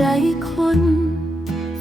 ใจคน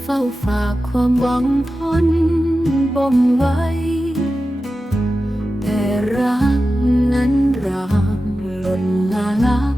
เฝ้าฝากความหวังพ้นบ่มไว้ แต่รักนั้นรางหล่นลาลับ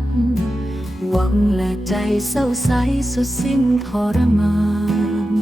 หวังและใจเศร้าใสสุดสิ้นทรมาน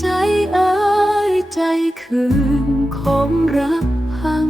ใจเอ้ยใจคืนของรักพัง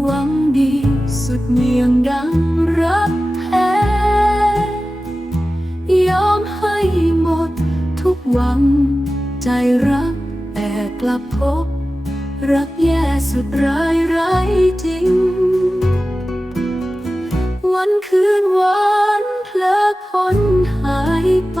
หวังดีสุดเมียงดังรัก หวัง ใจรักแต่กลับพบ รักแย่สุดร้ายร้ายจริง วันคืนวันเพลอพ้นหายไป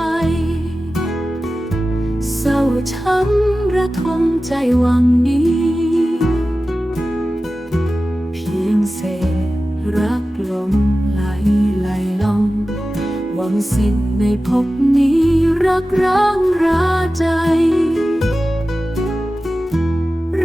เศร้าช้ำระทมใจหวังนี้ เพียงเศษรักลมไหลไหลลอง หวังสิ้นในภพนี้ รักร้างราใจ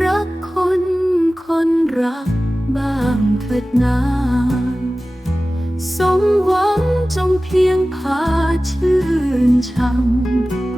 รักคนคนรักบ้างเถิดนาสมหวังจงเพียงพาชื่นช่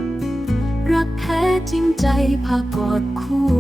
ำรักแท้จริงใจพากอดคู่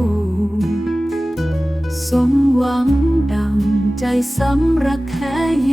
สมหวังดังใจซ้ำรักแท้ย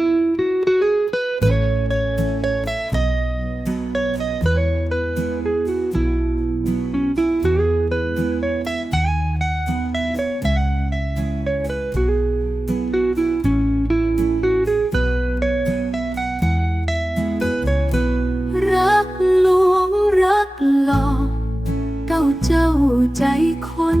เจ้าใจคน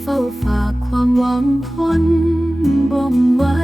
เฝ้าฝากความหวังพ้นบ่มไว้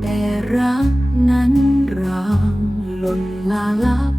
แต่รักนั้นรางหล่นลาลับ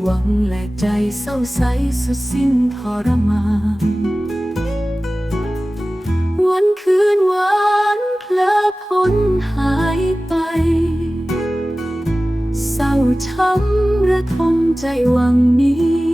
หวังและใจเศร้าใสสุดสิ้นทรมานวันคืนวันเพลอพ้นหายไปเศร้าช้ำระทมใจหวังนี้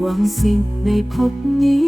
หวังสิ้นในภพนี้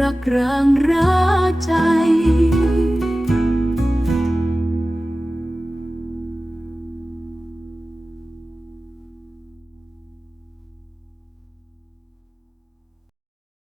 รักร้างราใจ